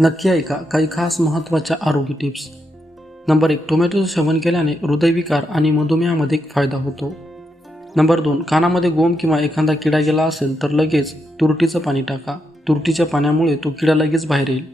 नक्की ऐका. काही खास महत्त्वाच्या आरोग्य टिप्स. नंबर एक टोमॅटोचं सेवन केल्याने हृदयविकार आणि मधुमेहामध्ये फायदा होतो. नंबर दोन कानामध्ये गोम किंवा एखादा किडा गेला असेल तर लगेच तुरटीचं पाणी टाका. तुरटीच्या पाण्यामुळे तो किडा लगेच बाहेर येईल.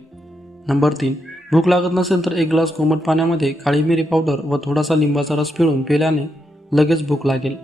नंबर तीन भूक लागत नसेल तर एक ग्लास कोमट पाण्यामध्ये काळी मिरी पावडर व थोडासा लिंबाचा रस पिळून पिल्याने लगेच भूक लागेल.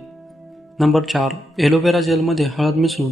नंबर चार एलोवेरा जेलमध्ये हळद मिसळून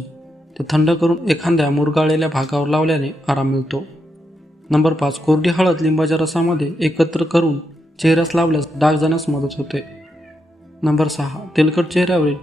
ते थंड करून एखाद्या मुरगाळलेल्या भागावर लावल्याने आराम मिळतो. नंबर पाच कोरडी हळद लिंबाच्या रसामध्ये एकत्र करून चेहऱ्यास लावल्यास डाग जाण्यास मदत होते. नंबर सहा तेलकट चेहऱ्यावरील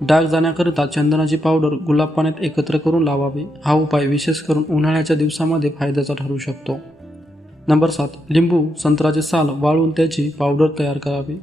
डाग जाण्याकरिता चंदनाची पावडर गुलाब पाण्यात एकत्र करून लावावी. हा उपाय विशेष करून उन्हाळ्याच्या दिवसामध्ये फायद्याचा ठरू शकतो. नंबर सात लिंबू संत्राचे साल वाळून त्याची पावडर तयार करावी.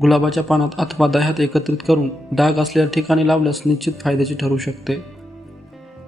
गुलाबाच्या पानात अथवा दह्यात एकत्रित करून डाग असलेल्या ठिकाणी लावल्यास निश्चित फायद्याची ठरू शकते.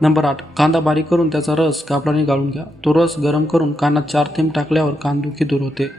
नंबर आठ कांदा बारीक करून त्याचा रस कापडाने गाळून घ्या. तो रस गरम करून कानात चार थेंब टाकल्यावर कानदुखी दूर होते.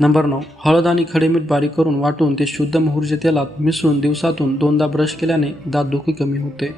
नंबर नऊ हळद आणि खडे मीठ बारीक करून वाटून ते शुद्ध मोहरीच्या तेलात मिसळून दिवसातून दोनदा ब्रश केल्याने दातदुखी कमी होते.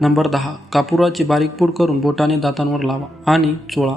नंबर दहा कापुराची बारीक पूड करून बोटाने दातांवर लावा आणि चोळा.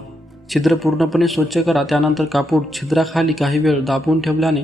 छिद्र पूर्णपणे स्वच्छ करा त्यानंतर कापूर छिद्राखाली काही वेळ दाबून ठेवल्याने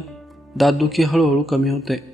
दातदुखी हळूहळू कमी होते.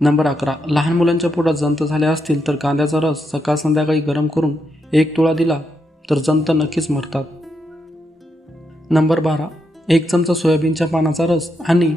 नंबर अकरा. लहान मुलांच्या पोटात जंत झाले असतील तर कांद्याचा रस सकाळ संध्याकाळी गरम करून एक तुळा दिला तर जंत नक्कीच मरतात. नंबर बारा. एक चमचा सोयाबीनच्या पानाचा रस आणि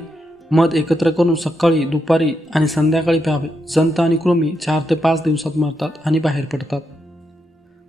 मध एकत्र करून सकाळी दुपारी आणि संध्याकाळी प्यावे. जंत आणि कृमी चार ते पाच दिवसात मरतात आणि बाहेर पडतात.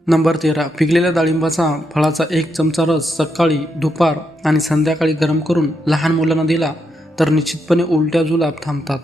नंबर तेरा. पिकलेल्या डाळिंबाचा फळाचा एक चमचा रस सकाळी दुपार आणि संध्याकाळी गरम करून लहान मुलांना दिला तर निश्चितपणे उलट्या जुलाब थांबतात.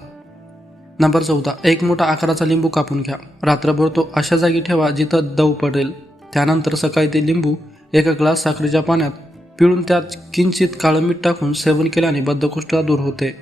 नंबर चौदा. एक मोठा आकाराचा लिंबू कापून घ्या. रात्रभर तो अशा जागी ठेवा जिथं दव पडेल. त्यानंतर सकाळी ते लिंबू एका ग्लास साखरेच्या पाण्यात पिळून त्यात किंचित काळं मीठ टाकून सेवन केल्याने बद्धकोष्ठता दूर होते.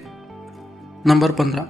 नंबर पंधरा.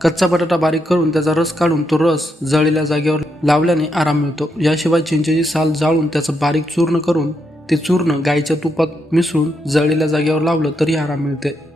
कच्चा बटाटा बारीक करून त्याचा रस काढून तो रस जळलेल्या जागेवर लावल्याने आराम मिळतो. याशिवाय चिंचेची साल जाळून त्याचं बारीक चूर्ण करून ते चूर्ण गाईच्या तुपात मिसळून जळलेल्या जागेवर लावलं तरी आराम मिळते.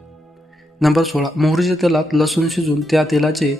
नंबर सोळा. मोहरीच्या तेलात लसूण शिजून त्या तेलाचे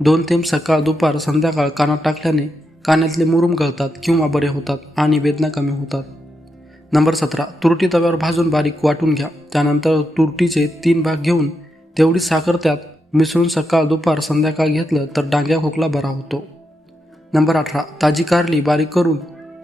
दोन थेंब सकाळ दुपार संध्याकाळ कानात टाकल्याने कानातले मुरुम गळतात किंवा बरे होतात आणि वेदना कमी होतात. नंबर सतरा. तुरटी तव्यावर भाजून बारीक वाटून घ्या. त्यानंतर तुरटीचे तीन भाग घेऊन तेवढी साखर त्यात मिसळून सकाळ दुपार संध्याकाळ घेतलं तर डांग्या खोकला बरा होतो. नंबर अठरा. ताजी कारली बारीक करून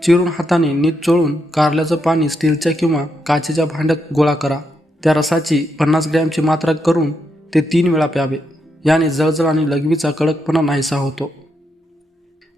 चिरून हाताने नीट चोळून कारल्याचं पाणी स्टीलच्या किंवा काचेच्या भांड्यात गोळा करा. त्या रसाची पन्नास ग्रॅमची मात्रा करून ते तीन वेळा प्यावे. याने जळजळ आणि लघवीचा कडकपणा नाहीसा होतो.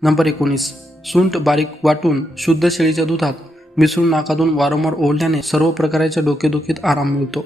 नंबर एकोणीस. सुंठ बारीक वाटून शुद्ध शेळीच्या दुधात मिसळून नाकातून वारंवार ओढल्याने सर्व प्रकारच्या डोकेदुखीत आराम मिळतो.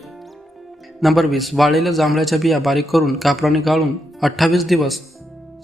नंबर वीस. वाळलेल्या जांभळ्याच्या बिया बारीक करून कापराने गाळून अठ्ठावीस दिवस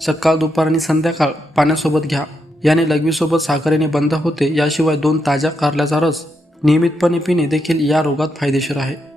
सकाळ दुपार आणि संध्याकाळ पाण्यासोबत घ्या. याने लघवीसोबत साखरेने बंद होते याशिवाय दोन ताज्या कारल्याचा रस नियमितपणे पिणे देखील या रोगात फायदेशीर आहे.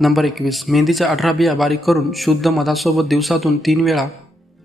नंबर एकवीस. मेंदीच्या अठरा बिया बारीक करून शुद्ध मधासोबत दिवसातून तीन वेळा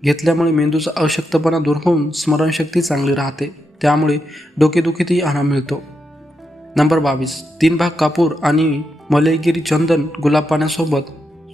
घेतल्यामुळे मेंदूचा अशक्तपणा दूर होऊन स्मरणशक्ती चांगली राहते. त्यामुळे डोकेदुखीतही आराम मिळतो. नंबर बावीस. तीन भाग कापूर आणि मलयगिरी चंदन गुलाब पाण्यासोबत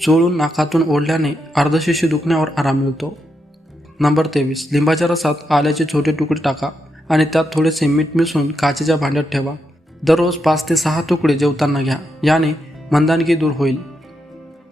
चोळून नाकातून ओढल्याने अर्धशिशी दुखण्यावर आराम मिळतो. नंबर तेवीस. लिंबाच्या रसात आल्याचे छोटे तुकडे टाका आणि त्यात थोडेसे मीठ मिसळून काचेच्या भांड्यात ठेवा. दररोज पाच ते सहा तुकडे जेवताना घ्या. याने मंदानगी दूर होईल.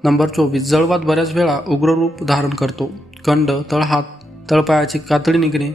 नंबर चोवीस. जळवात बऱ्याच वेळा उग्र रूप धारण करतो. कंड तळहात तळपायाची कातडी निघणे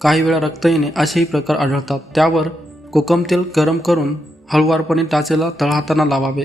काही वेळा रक्त येणे असेही प्रकार आढळतात. त्यावर कोकम तेल गरम करून हळुवारपणे टाचेला तळहातांना लावावे.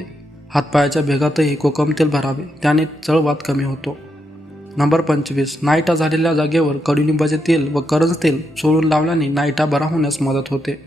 हातपायाच्या भेगातही कोकम तेल भरावे. त्याने चळवात कमी होतो. नंबर पंचवीस. नायटा झालेल्या जागेवर कडुलिंबाचे तेल व करंज तेल सोडून लावल्याने नायटा बरा होण्यास मदत होते.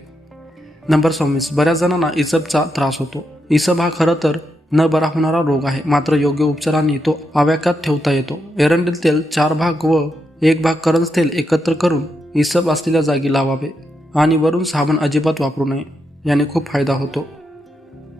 नंबर सव्वीस. बऱ्याच जणांना इसबचा त्रास होतो. इसब हा खरं तर न बरा होणारा रोग आहे. मात्र योग्य उपचारांनी तो आव्याकात ठेवता येतो. एरंडील तेल चार भाग व एक भाग करंज तेल एकत्र करून इसब असलेल्या जागी लावावे आणि वरून साबण अजिबात वापरू नये याने खूप फायदा होतो.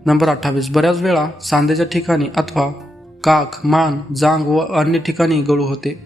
नंबर अठ्ठावीस. बऱ्याच वेळा सांध्याच्या ठिकाणी अथवा काख मान जांग व अन्य ठिकाणी गळू होते.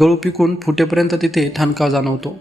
गळू पिकून फुटेपर्यंत तिथे ठणका जाणवतो.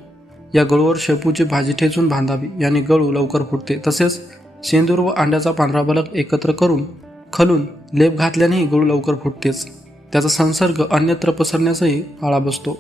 या गळूवर शेपूची भाजी ठेचून बांधावी याने गळू लवकर फुटते. तसेच शेंदूर व अंड्याचा पांढरा बलक एकत्र करून खलून लेप घातल्यानेही गुळ लवकर फुटतेच. त्याचा संसर्ग अन्यत्र पसरण्यासही आळा बसतो.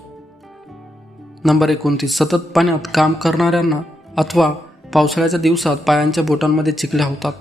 नंबर एकोणतीस. सतत पाण्यात काम करणाऱ्यांना अथवा पावसाळ्याच्या दिवसात पायांच्या बोटांमध्ये चिखल्या होतात.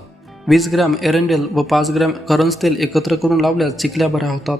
वीस ग्रॅम एरंडेल व पाच ग्रॅम करंज तेल एकत्र करून लावल्यास चिखल्या बऱ्या होतात.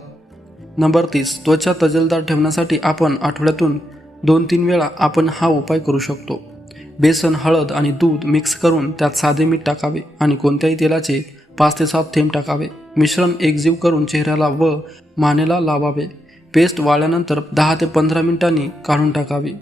नंबर तीस. त्वचा तजेलदार ठेवण्यासाठी आपण आठवड्यातून दोन तीन वेळा आपण हा उपाय करू शकतो. बेसन हळद आणि दूध मिक्स करून त्यात साधे मीठ टाकावे आणि कोणत्याही तेलाचे पाच ते सात थेंब टाकावे. मिश्रण एकजीव करून चेहऱ्याला व मानेला लावावे. पेस्ट वाळल्यानंतर दहा ते पंधरा मिनिटांनी काढून टाकावी.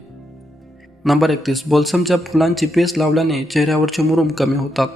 नंबर एकतीस. बोल्समच्या फुलांची पेस्ट लावल्याने चेहऱ्यावरचे मुरुम कमी होतात.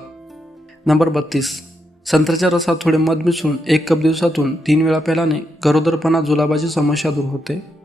नंबर बत्तीस. संत्र्याच्या रसात थोडे मध मिसळून एक कप दिवसातून तीन वेळा प्याल्याने गरोदरपणा जुलाबाची समस्या दूर होते.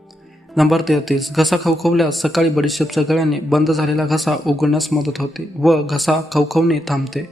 नंबर तेहतीस. घसा खवखवल्यास सकाळी बडीशेपच्या गळ्याने बंद झालेला घसा उघडण्यास मदत होते व घसा खवखवणे थांबते.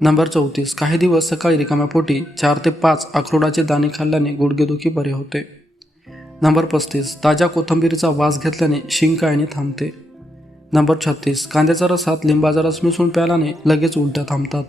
नंबर चौतीस. काही दिवस सकाळी रिकाम्या पोटी चार ते पाच अक्रोडाचे दाणे खाल्ल्याने गुडघेदुखी बरे होते. नंबर पस्तीस. ताज्या कोथंबीरीचा वास घेतल्याने शिंकायने थांबते. नंबर छत्तीस. कांद्याचा रसात लिंबाचा रस मिसळून प्याल्याने लगेच उलट्या थांबतात.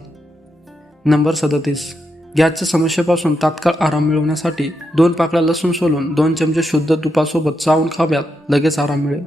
नंबर सदतीस. गॅसच्या समस्येपासून तात्काळ आराम मिळवण्यासाठी दोन पाकळ्या लसूण सोलून दोन चमचे शुद्ध तुपासोबत चावून खाव्यात लगेच आराम मिळेल.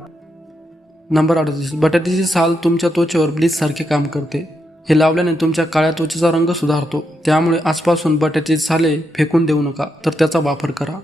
नंबर अडतीस. बटाट्याची साल तुमच्या त्वचेवर ब्लीच सारखे काम करते. हे लावल्याने तुमच्या काळ्या त्वचेचा रंग सुधारतो. त्यामुळे आजपासून बटाट्याची साले फेकून देऊ नका तर त्याचा वापर करा.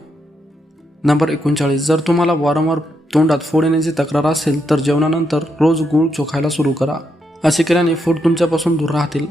नंबर एकोणचाळीस. जर तुम्हाला वारंवार तोंडात फोड येण्याची तक्रार असेल तर जेवणानंतर रोज गूळ चोखायला सुरू करा. असे केल्याने फोड तुमच्यापासून दूर राहतील.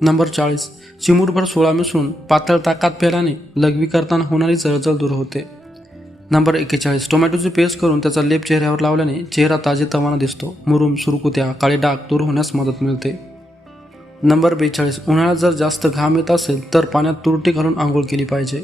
नंबर चाळीस. चिमूटभर सोळा मिसळून पातळ ताकात फेराने लघवी करताना होणारी जळजळ दूर होते. नंबर एक्केचाळीस. टोमॅटोची पेस्ट करून त्याचा लेप चेहऱ्यावर लावल्याने चेहरा ताजेतवाना दिसतो. मुरुम सुरकुत्या काळे डाग दूर होण्यास मदत मिळते. नंबर बेचाळीस. उन्हाळ्यात जर जास्त घाम येत असेल तर पाण्यात तुरटी घालून आंघोळ केली पाहिजे.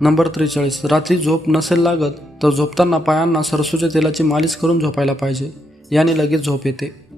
नंबर त्रेचाळीस. रात्री झोप नसेल लागत तर झोपताना पायांना सरसूच्या तेलाची मालिश करून झोपायला पाहिजे. याने लगेच झोप येते.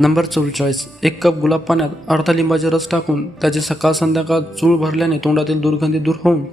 नंबर चव्वेचाळीस एक कप गुलाब पाण्यात अर्धा लिंबाचे रस टाकून त्याची सकाळ संध्याकाळ चूळ भरल्याने तोंडातील दुर्गंधी दूर होऊन.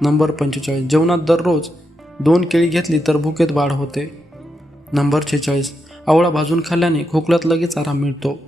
नंबर पंचेचाळीस. जेवणात दररोज दोन केळी घेतली तर भुकेत वाढ होते. नंबर छेचाळीस. आवळा भाजून खाल्ल्याने खोकल्यात लगेच आराम मिळतो.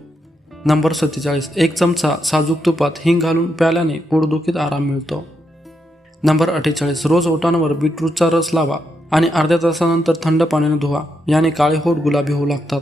नंबर सत्तेचाळीस. एक चमचा साजूक तुपात हिंग घालून प्यायल्याने पोटदुखीत आराम मिळतो. नंबर अठ्ठेचाळीस. रोज ओटांवर बीटरूटचा रस लावा आणि अर्ध्या तासानंतर थंड पाण्याने धुवा. याने काळे होठ गुलाबी होऊ लागतात.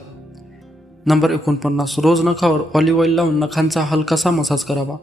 नंबर एकोणपन्नास. रोज नखावर ऑलिव्ह ऑइल लावून नखांचा हलकासा मसाज करावा.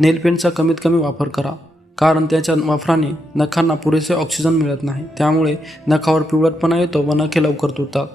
नेलपेंटचा कमीत कमी वापर करा. कारण त्याच्या वापराने नखांना पुरेसे ऑक्सिजन मिळत नाही. त्यामुळे नखावर पिवळटपणा येतो व नखे लवकर तुटतात.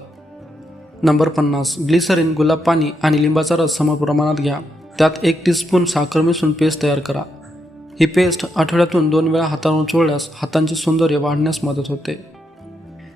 नंबर पन्नास. ग्लिसरीन गुलाब पाणी आणि लिंबाचा रस समप्रमाणात घ्या. त्यात एक टीस्पून साखर मिसळून पेस्ट तयार करा. ही पेस्ट आठवड्यातून दोन वेळा हातावर चोळल्यास हातांचे सौंदर्य वाढण्यास मदत होते.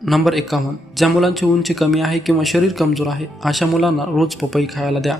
नंबर एकावन्न. ज्या मुलांची उंची कमी आहे किंवा शरीर कमजोर आहे अशा मुलांना रोज पपई खायला द्या.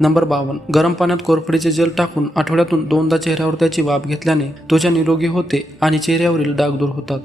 नंबर बावन्न. गरम पाण्यात कोरफडीचे जेल टाकून आठवड्यातून दोनदा चेहऱ्यावर त्याची वाफ घेतल्याने त्वचा निरोगी होते आणि चेहऱ्यावरील डाग दूर होतात.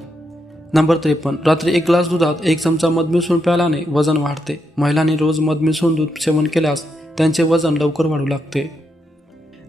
नंबर त्रेपन्न. रात्री एक ग्लास दुधात एक चमचा मध मिसळून प्यायल्याने वजन वाढते. महिलांनी रोज मध मिसळून दूध सेवन केल्यास त्यांचे वजन लवकर वाढू लागते.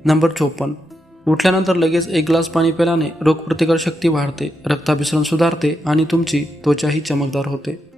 नंबर चोपन्न. उठल्यानंतर लगेच एक ग्लास पाणी प्याल्याने रोगप्रतिकार शक्ती वाढते रक्ताभिसरण सुधारते आणि तुमची त्वचाही चमकदार होते.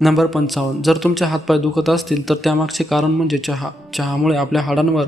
नंबर पंचावन्न. जर तुमचे हातपाय दुखत असतील तर त्यामागचे कारण म्हणजे चहा. चहामुळे आपल्या हाडांवर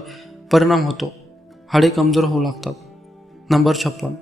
परिणाम होतो. हाडे कमजोर होऊ लागतात. नंबर छप्पन.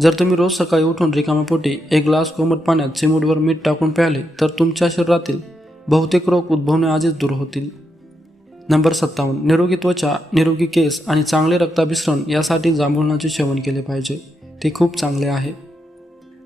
जर तुम्ही रोज सकाळी उठून रिकाम्या पोटी एक ग्लास कोमट पाण्यात चिमूटवर मीठ टाकून प्याले तर तुमच्या शरीरातील बहुतेक रोग उद्भवण्याआधीच आधीच दूर होतील. नंबर सत्तावन्न निरोगी त्वचा निरोगी केस आणि चांगले रक्ताभिसरण यासाठी जांभुळणाचे सेवन केले पाहिजे. ते खूप चांगले आहे.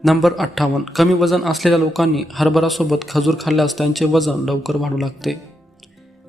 नंबर अठ्ठावन्न कमी वजन असलेल्या लोकांनी हरभरासोबत खजूर खाल्ल्यास त्यांचे वजन लवकर वाढू लागते.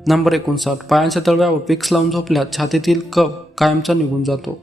नंबर एकोणसाठ पायांच्या तळव्यावर पिक्स लावून झोपल्यास छातीतील कफ कायमचा निघून जातो.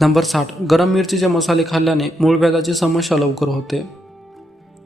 नंबर साठ गरम मिरचीचे मसाले खाल्ल्याने मूळव्याधाची समस्या लवकर होते.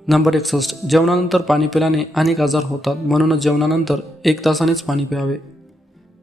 नंबर एकसष्ट. जेवणानंतर पाणी पिल्याने अनेक आजार होतात म्हणूनच जेवणानंतर एक तासानेच पाणी प्यावे.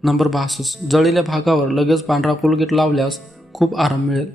नंबर बासष्ट. जळलेल्या भागावर लगेच पांढरा कोलगेट लावल्यास खूप आराम मिळेल.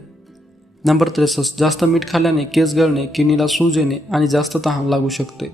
नंबर त्रेसष्ट. जास्त मीठ खाल्ल्याने केस गळणे किनीला सूज येणे आणि जास्त तहान लागू शकते.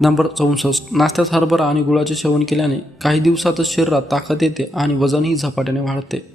नंबर चौसष्ट. नाश्त्यात हरभरा आणि गुळाचे सेवन केल्याने काही दिवसातच शरीरात ताकद येते आणि वजनही झपाट्याने वाढते.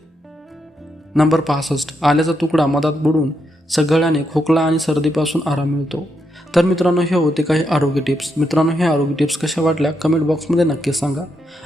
नंबर पासष्ट आल्याचा तुकडा मधात बुडून सगळ्याने खोकला आणि सर्दीपासून आराम मिळतो. तर मित्रांनो हे होते काही आरोग्य टिप्स. मित्रांनो हे आरोग्य टिप्स कशा वाटल्या? कमेंट बॉक्समध्ये नक्की सांगा.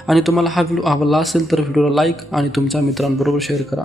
आणि तुम्हाला हा व्हिडिओ आवडला असेल तर व्हिडिओला लाईक आणि तुमच्या मित्रांबरोबर शेअर करा.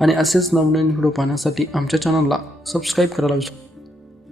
आणि असेच नवनवीन व्हिडिओ पाहण्यासाठी आमच्या चॅनलला सबस्क्राईब करायला विसरू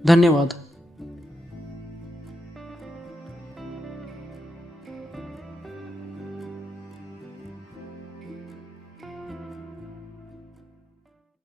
धन्यवाद.